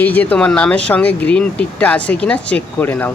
এই যে তোমার নামের সঙ্গে গ্রিন টিকটা আছে কিনা চেক করে নাও।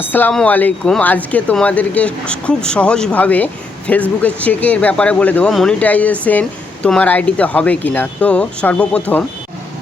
আসসালামু আলাইকুম। আজকে তোমাদেরকে খুব সহজভাবে ফেসবুকে চেকের ব্যাপারে বলে দেবো মনিটাইজেশন তোমার আইডিতে হবে কি না তো সর্বপ্রথম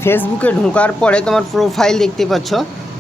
ফেসবুকে ঢোকার পরে তোমার প্রোফাইল দেখতে পাচ্ছ।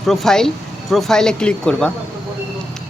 প্রোফাইল প্রোফাইলে ক্লিক করবা।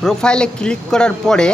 প্রোফাইলে ক্লিক করার পরে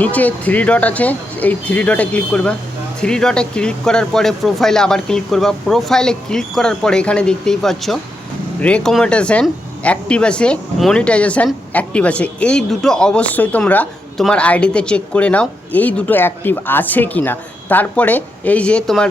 নিচে থ্রি ডট আছে, এই থ্রি ডটে ক্লিক করবা। থ্রি ডটে ক্লিক করার পরে প্রোফাইলে আবার ক্লিক করবা। প্রোফাইলে ক্লিক করার পরে এখানে দেখতেই পাচ্ছ রেকমেন্ডেশন অ্যাক্টিভ আছে মনিটাইজেশন অ্যাক্টিভ আছে। এই দুটো অবশ্যই তোমরা তোমার আইডিতে চেক করে নাও, এই দুটো অ্যাক্টিভ আছে কি না তারপরে এই যে তোমার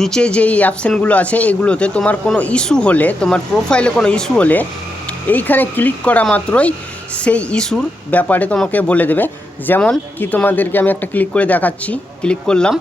নিচে যেই অপশানগুলো আছে, এগুলোতে তোমার কোনো ইস্যু হলে, তোমার প্রোফাইলে কোনো ইস্যু হলে, এইখানে ক্লিক করা মাত্রই সেই ইস্যুর ব্যাপারে তোমাকে বলে দেবে। যেমন কি তোমাদেরকে আমি একটা ক্লিক করে দেখাচ্ছি। ক্লিক করলাম।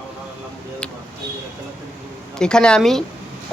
এখানে আমি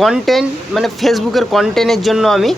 কন্টেন্ট মানে ফেসবুকের কন্টেন্টের জন্য আমি,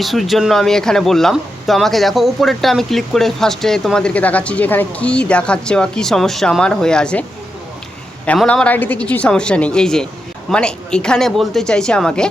ইস্যুর জন্য আমি এখানে বললাম। তো আমাকে দেখো, উপরেরটা আমি ক্লিক করে ফার্স্টে তোমাদেরকে দেখাচ্ছি যে এখানে কি দেখাচ্ছে বা কী সমস্যা আমার হয়ে আছে। এমন আমার আইডিতে কিছুই সমস্যা নেই। এই যে মানে এখানে বলতে চাইছে আমাকে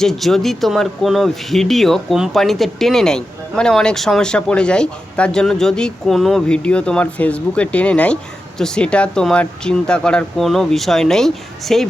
যে যদি তোমার কোনো ভিডিও কোম্পানিতে টেনে নেয় মানে অনেক সমস্যা পড়ে যায়। তার জন্য যদি কোনো ভিডিও তোমার ফেসবুকে টেনে নেয়, তো সেটা তোমার চিন্তা করার কোনো বিষয় নেই। সেই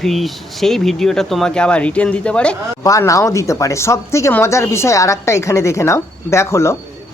সেই ভিডিওটা তোমাকে আবার রিটার্ন দিতে পারে বা নাও দিতে পারে। সব থেকে মজার বিষয় আর একটা এখানে দেখে নাও। ব্যাক হলো,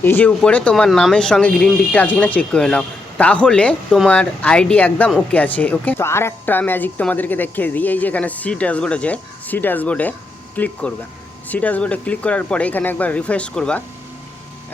এই যে উপরে তোমার নামের সঙ্গে গ্রিন টিকটা আছে কিনা চেক করে নাও। তাহলে তোমার আইডি একদম ওকে আছে ওকে তো আর একটা ম্যাজিক তোমাদেরকে দেখিয়ে দিই। এই যে এখানে সি ড্যাশবোর্ড আছে সি ড্যাশবোর্ডে ক্লিক করবা। সি ড্যাশবোর্ডে ক্লিক করার পরে এখানে একবার রিফ্রেশ করবা।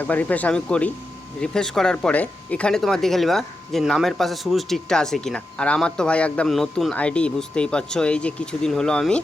একবার রিফ্রেশ আমি করি। রিফ্রেশ করার পরে এখানে তোমার দেখে নিবা যে নামের পাশে সবুজ টিকটা আছে কিনা। আর আমার তো ভাই একদম নতুন আইডি বুঝতেই পারছ? এই যে কিছুদিন হলো আমি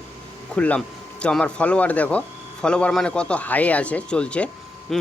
খুললাম। তো আমার ফলোয়ার দেখো ফলোয়ার মানে কত হাই আছে, চলছে।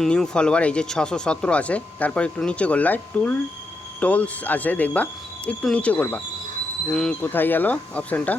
নিউ ফলোয়ার এই যে ছশো সতেরো আছে। তারপর একটু নিচে করলা টুল টোলস আছে, দেখবা। একটু নিচে করবা। কোথায় গেল অপশানটা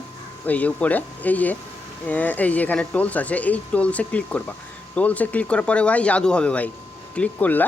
ওই যে উপরে। এই যে এই যে এখানে টোলস আছে। এই টোলসে ক্লিক করবা। টোলসে ক্লিক করার পরে ভাই জাদু হবে ভাই। ক্লিক করলা।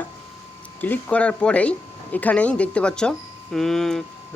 ক্লিক করার পরেই এখানেই দেখতে পাচ্ছ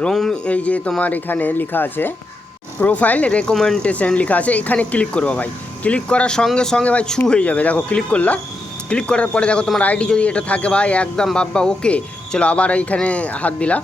রোম এই যে তোমার এখানে লেখা আছে প্রোফাইল রেকমেন্ডেশন লেখা আছে, এখানে ক্লিক করব ভাই। ক্লিক করার সঙ্গে সঙ্গে ভাই ছু হয়ে যাবে। দেখো, ক্লিক করলা। ক্লিক করার পরে দেখো তোমার আইডি যদি এটা থাকে ভাই, একদম বাব্বা ওকে চলো আবার এইখানে হাত দিলা।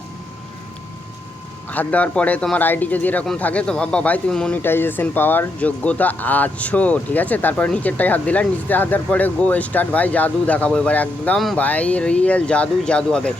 হাত দেওয়ার পরে তোমার আইডি যদি এরকম থাকে, তো ভাববা ভাই, তুমি মনিটাইজেশন পাওয়ার যোগ্যতা আছো, ঠিক আছে? তারপরে নিচেরটাই হাত দিলা নিচেতে হাত দেওয়ার পরে গো স্টার্ট ভাই, জাদু দেখাবো। এবার একদম, ভাই রিয়েল জাদু জাদু হবে।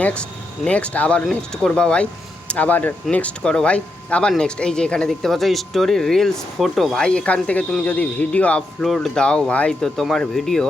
নেক্সট নেক্সট আবার নেক্সট করবা ভাই। আবার নেক্সট করো ভাই। আবার নেক্সট এই যে এখানে দেখতে পাচ্ছ স্টোরি রিলস ফটো ভাই, এখান থেকে তুমি যদি ভিডিও আপলোড দাও ভাই, তো তোমার ভিডিও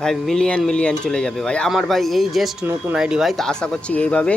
ভাই মিলিয়ন মিলিয়ন চলে যাবে ভাই। আমার ভাই, এই জাস্ট নতুন আইডি ভাই, তো আশা করছি এইভাবে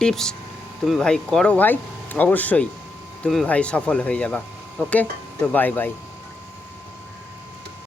টিপস তুমি ভাই করো ভাই অবশ্যই তুমি ভাই সফল হয়ে যাবা। ওকে তো বাই বাই